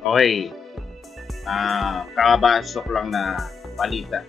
Okay. Ah, kakabasok lang na balita.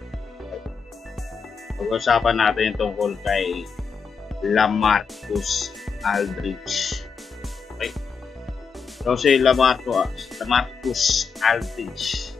Pag-usapan natin yung tungkol kay Lamarcus Aldridge. Okay? So si Lamarcus, Lamarcus Aldridge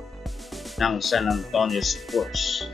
ng San Antonio Spurs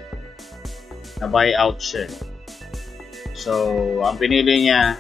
na buyout siya. So, ang pinili niya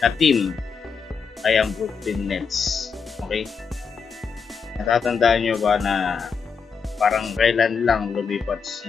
na team ay ang Brooklyn Nets. Okay? Natatandaan nyo ba na parang kailan lang lumipat si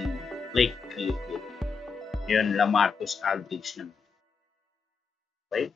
Blake Griffin? Yun, Lamarcus Aldridge na. Okay?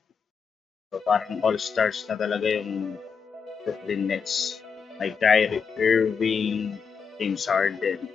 So parang all-stars na talaga yung Brooklyn Nets. May Kyrie Irving, James Harden,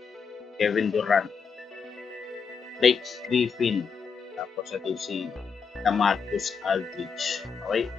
Kevin Durant, Blake Griffin, tapos ito si Lamarcus Aldridge. Okay?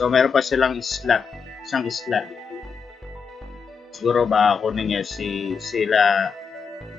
So meron pa silang slot, isang slot. Siguro baka kunin niya si sila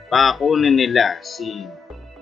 baka kunin nila si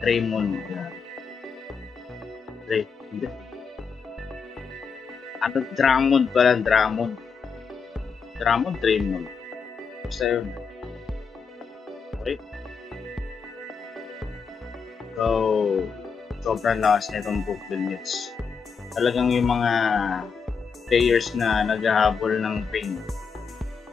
Draymond uh, Dray, hindi. Ano, Drummond pala, Drummond. Drummond, Draymond. Basta yun. Okay. So, sobrang lakas na itong Brooklyn Nets. Talagang yung mga players na naghahabol ng ring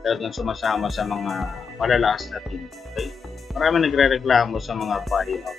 talagang sumasama sa mga malalakas na team. Okay? Marami nagre-reklamo sa mga buyout.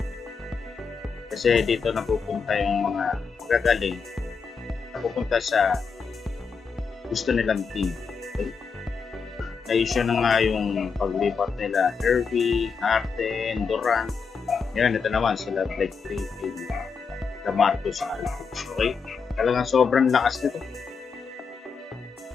Kasi dito napupunta yung mga magagaling napupunta sa gusto nilang team. Okay? Na-issue na nga yung paglipat nila Irving, Harden, Durant. Yan, ito naman sila Blake Griffin, Lamarcus Aldridge. Okay? Talagang sobrang lakas nito.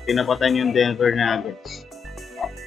Tinapatan yung Denver Nuggets.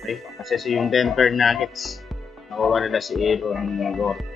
Okay? Kasi si yung Denver Nuggets, nakuha nila si Aaron Gordon.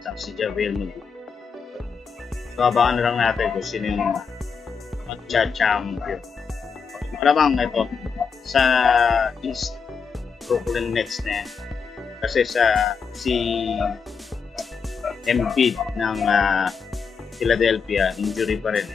Saka si Javel McGee. So, abangan na lang natin kung sino yung magcha-champion. Malamang ito, sa East, Brooklyn Nets na yan. Kasi sa si Embiid ng uh, Philadelphia, injury pa rin.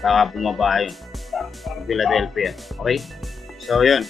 Baka bumaba yun. Philadelphia. Okay? So, yun.